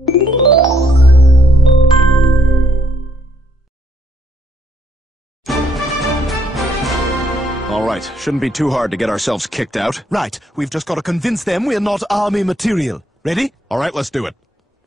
All right, shouldn't be too hard to get ourselves kicked out. Right, we've just got to convince them we're not army material. Ready? All right, let's do it.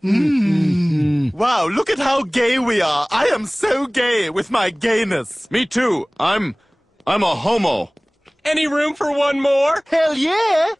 Mm-hmm. Wow, look at how gay we are. I am so gay with my gayness. Me too. I'm. I'm a homo. Any room for one more? Hell yeah!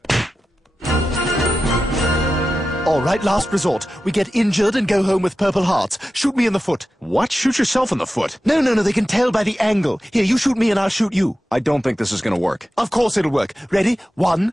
All right, last resort. We get injured and go home with purple hearts. Shoot me in the foot. What? Shoot yourself in the foot. No, no, no, they can tell by the angle. Here, you shoot me and I'll shoot you. I don't think this is gonna work. Of course it'll work. Ready? One,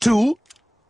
two,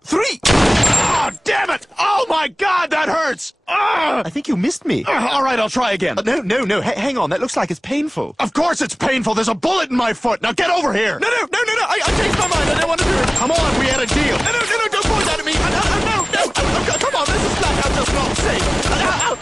three! Oh, damn it! Oh my god, that hurts! Ah! I think you missed me. Ah, All right, I'll try again. Uh, no, no, no, ha- hang on. That looks like it's painful. Of course it's painful. There's a bullet in my foot. Now get over here. No, no, no, no, no. I, I changed my mind. I don't want to do it. Come on, we had a deal. No, no,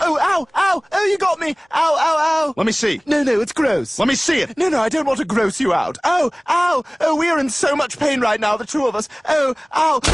Uh, ow, ow. Oh, you got me. Ow, ow, ow. Let me see. No, no, it's gross. Let me see it. No, no, I don't want to gross you out. Oh, ow. Oh, we are in so much pain right now, the two of us. Oh, ow. Okay, that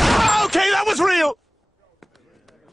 was real.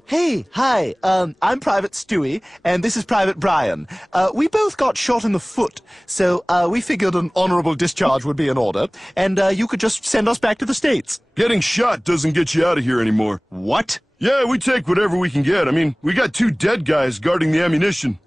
Hey, hi. Um, I'm Private Stewie, and this is Private Brian. Uh, we both got shot in the foot, so uh, we figured an honorable discharge would be in order, and uh, you could just send us back to the States. Getting shot doesn't get you out of here anymore. What? Yeah, we take whatever we can get. I mean, we got two dead guys guarding the ammunition.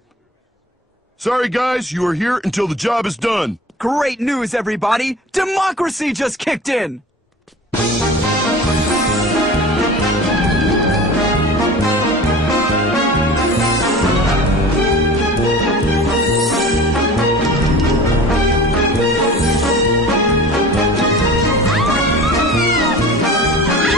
Sorry, guys, you are here until the job is done. Great news, everybody! Democracy just kicked in!